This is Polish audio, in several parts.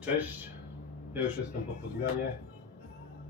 Cześć, ja już jestem po podmianie,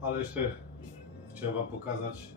ale jeszcze chciałem Wam pokazać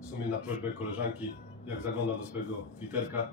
w sumie na prośbę koleżanki, jak zagląda do swojego filterka,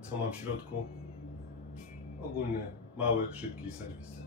co mam w środku. Ogólny, mały, szybki serwis.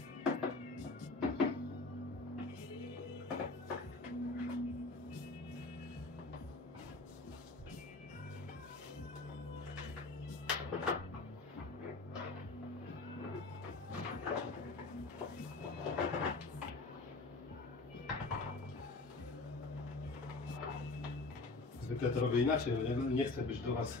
Zwykle to robię inaczej, bo nie- nie chcę być do Was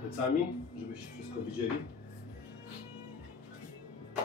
plecami, żebyście wszystko widzieli.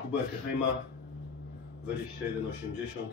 Kubełek Heima 21,80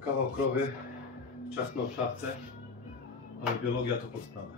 Kawał krowy, ciasno w szafce, ale biologia to podstawa.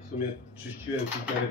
W sumie czyściłem filterek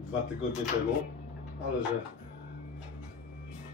dwa tygodnie temu, ale że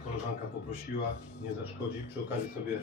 koleżanka poprosiła, nie zaszkodzi. Przy okazji sobie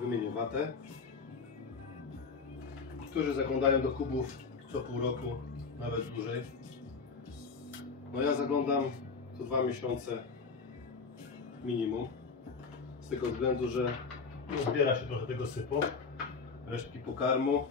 wymienię watę. Którzy zaglądają do kubów co pół roku, nawet dłużej. No ja zaglądam co dwa miesiące minimum. Z tego względu, że no, zbiera się trochę tego sypu, resztki pokarmu,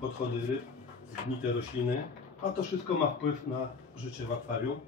podchody ryb, zgnite rośliny, a to wszystko ma wpływ na życie w akwarium.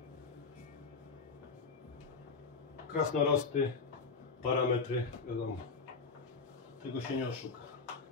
Krasnorosty, parametry, wiadomo, tego się nie oszuka.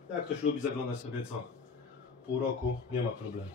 Jak ktoś lubi zaglądać sobie co pół roku, nie ma problemu.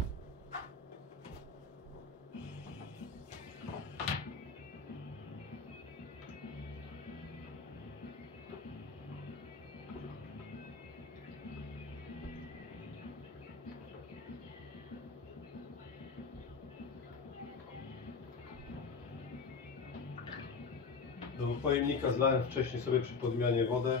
Zlałem wcześniej sobie przy podmianie wodę.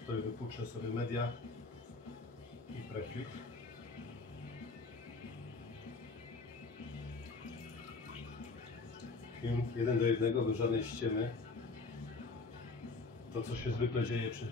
Tutaj wypuczę sobie media i prefiltr. Film 1 do 1 bez żadnej ściemy. To co się zwykle dzieje przy,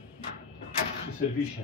przy serwisie.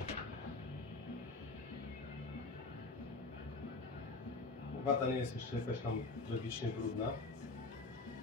Wata nie jest jeszcze jakaś tam tragicznie brudna,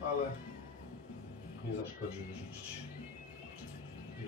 ale nie zaszkodzi wyrzucić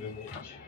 i wymienić. W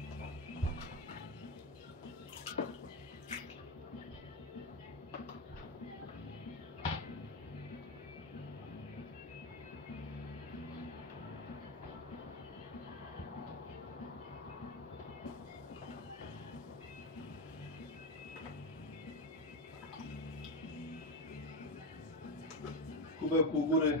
kubełku u góry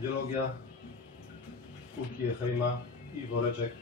biologia, kulki Eheima i woreczek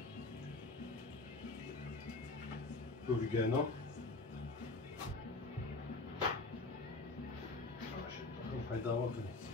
nic.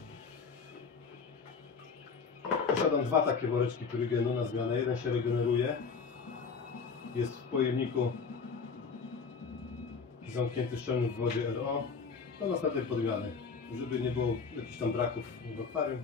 Posiadam dwa takie woreczki Purigenu na zmianę. Jeden się regeneruje. Jest w pojemniku zamknięty szczelny w wodzie RO do następnej podmiany, żeby nie było jakichś tam braków w akwarium,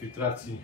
filtracji,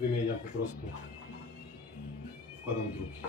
wymieniam po prostu, wkładam drugi.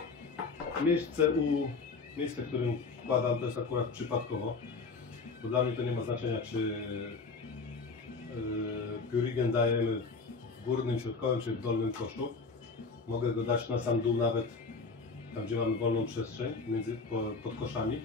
Miejsce, u, miejsce, w którym wkładam, to jest akurat przypadkowo, bo dla mnie to nie ma znaczenia, czy yy, Purigen dajemy w górnym, środkowym, czy w dolnym koszu. Mogę go dać na sam dół nawet, tam gdzie mamy wolną przestrzeń, między, po, pod koszami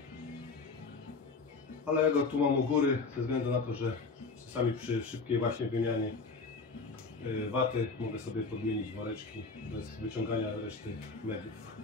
ale ja go tu mam u góry ze względu na to, że czasami przy szybkiej właśnie wymianie y, waty mogę sobie podmienić woreczki bez wyciągania reszty mediów.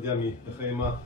Mediami Heima.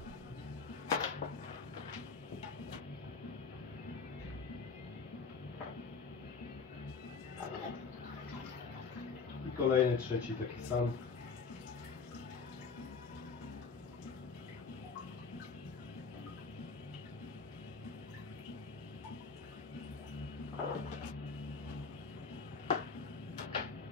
I kolejny, trzeci taki sam.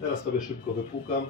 Teraz sobie szybko wypłukam.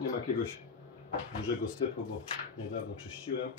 Nie ma jakiegoś dużego styku, bo niedawno czyściłem.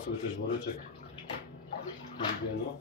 Wypłukam sobie też woreczek Libiano.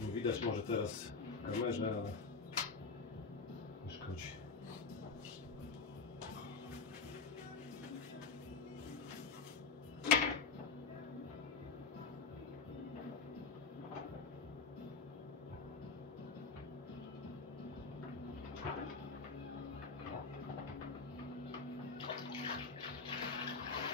No widać może teraz w kamerze, ale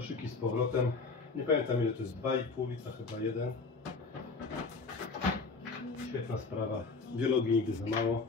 Koszyki z powrotem. Nie pamiętam ile to jest 2,5 litra, chyba jeden. Świetna sprawa. Biologii nigdy za mało.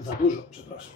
Za dużo, przepraszam.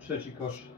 Trzeci kosz.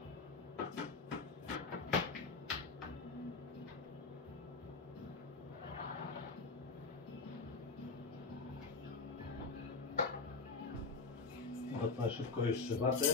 Szybko jeszcze watę.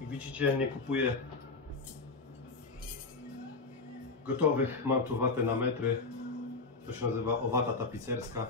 Jak widzicie, nie kupuję gotowych. Mam tu watę na metry. To się nazywa owata tapicerska.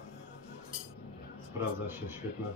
Sprawdza się świetna.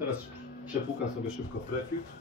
Teraz przepłukam sobie szybko prefiltr.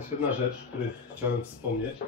Jest jedna rzecz, o której chciałem wspomnieć,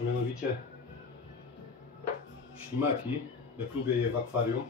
a mianowicie ślimaki, jak lubię je w akwarium,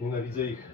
nienawidzę ich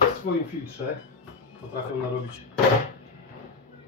w swoim filtrze, potrafią narobić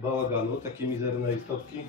bałaganu, takie mizerne istotki,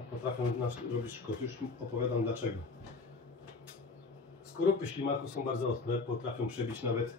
A potrafią robić szkód. Już opowiadam dlaczego. Skorupy ślimaku są bardzo ostre, potrafią przebić nawet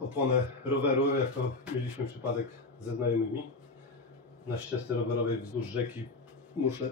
oponę roweru, jak to mieliśmy przypadek ze znajomymi. Na ścieżce rowerowej wzdłuż rzeki muszle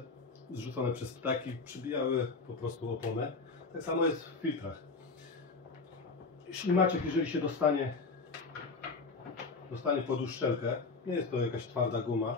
zrzucone przez ptaki przybijały po prostu oponę. Tak samo jest w filtrach. Ślimaczek, jeżeli się dostanie, dostanie pod uszczelkę, nie jest to jakaś twarda guma,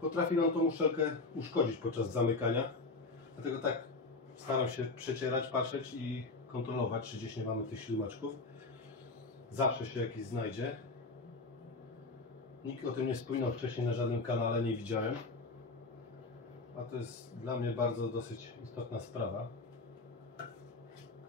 potrafi nam tą uszczelkę uszkodzić podczas zamykania. Dlatego tak staram się przecierać, patrzeć i kontrolować, czy gdzieś nie mamy tych ślimaczków. Zawsze się jakiś znajdzie. Nikt o tym nie wspominał wcześniej na żadnym kanale, nie widziałem. A to jest dla mnie bardzo dosyć istotna sprawa.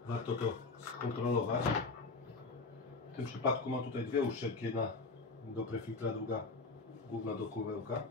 Warto to skontrolować. W tym przypadku mam tutaj dwie uszczelki, jedna do prefiltra, druga główna do kubełka.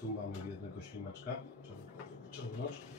Tu mamy jednego ślimaczka. Trzeba wyciągnąć.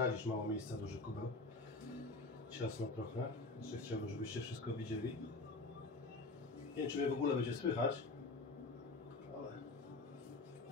Pośradzić mało miejsca, duży kubeł. Ciasno trochę. Jeszcze chciałbym, żebyście wszystko widzieli. Nie wiem, czy mnie w ogóle będzie słychać, ale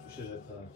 myślę, że tak.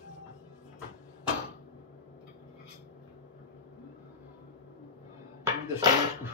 Widać ślimaczków.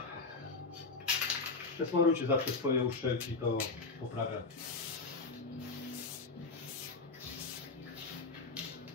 Przesmarujcie zawsze swoje uszczelki, to poprawia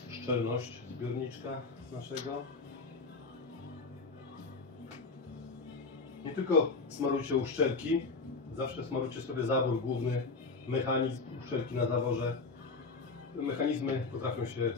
szczelność zbiorniczka naszego. Nie tylko smarujcie uszczelki, zawsze smarujcie sobie zawór główny, mechanizm uszczelki na zaworze. Mechanizmy potrafią się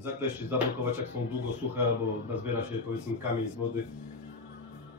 zakleścić, zablokować jak są długo suche albo nazbiera się powiedzmy kamień z wody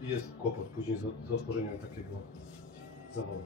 i jest kłopot później z, z otworzeniem takiego zaworu.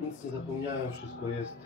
Nic nie zapomniałem, wszystko jest.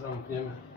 Zamkniemy.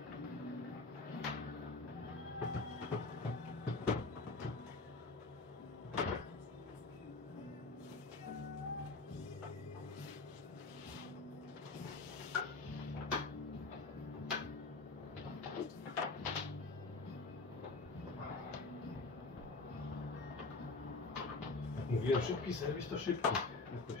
To szybki. Jakoś.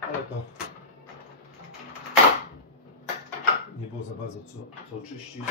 Ale to nie było za bardzo co, co czyścić.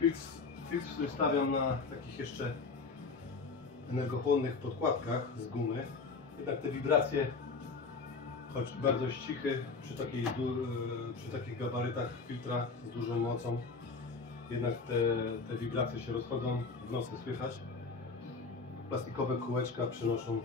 Filtr, stawiam na takich jeszcze energochłonnych podkładkach z gumy. Jednak te wibracje, choć bardzo cichy przy, takiej, przy takich gabarytach filtra z dużą mocą, jednak te, te wibracje się rozchodzą, w nocy słychać. Plastikowe kółeczka przenoszą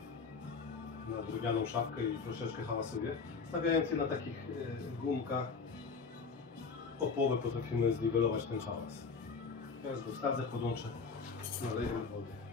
na drewnianą szafkę i troszeczkę hałasuje. Stawiając je na takich e, gumkach, o połowę potrafimy zniwelować ten hałas. Teraz go wsadzę, podłączę, nalejemy wody.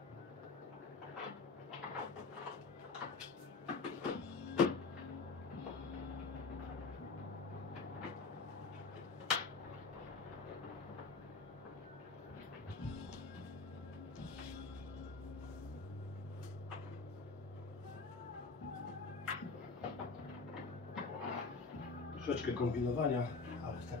Troszeczkę kombinowania, ale tak,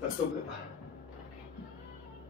tak to bywa.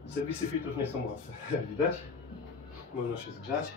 Serwisy filtrów nie są łatwe, jak widać. Można się zgrzać.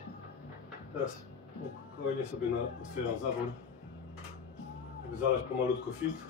Teraz spokojnie sobie otwieram zawór. Żeby zalać pomalutko filtr.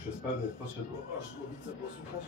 Już jest pewny, podszedł aż głowicę posłuchać.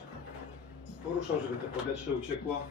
Poruszam, żeby to powietrze uciekło.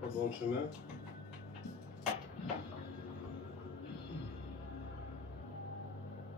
Podłączymy.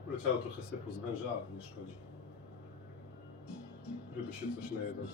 Leciało trochę sypu z węża, ale nie szkodzi. Gdyby się coś najedało.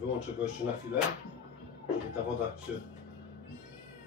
Wyłączę go jeszcze na chwilę, żeby ta woda się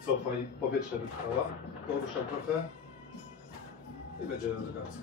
cofa i powietrze wypchała. Poruszam trochę i będzie elegancko.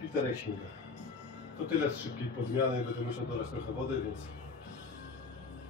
Filterek śmiga. To tyle z szybkiej podmiany. Będę musiał dodać trochę wody, więc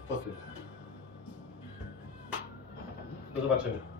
to tyle. Do zobaczenia.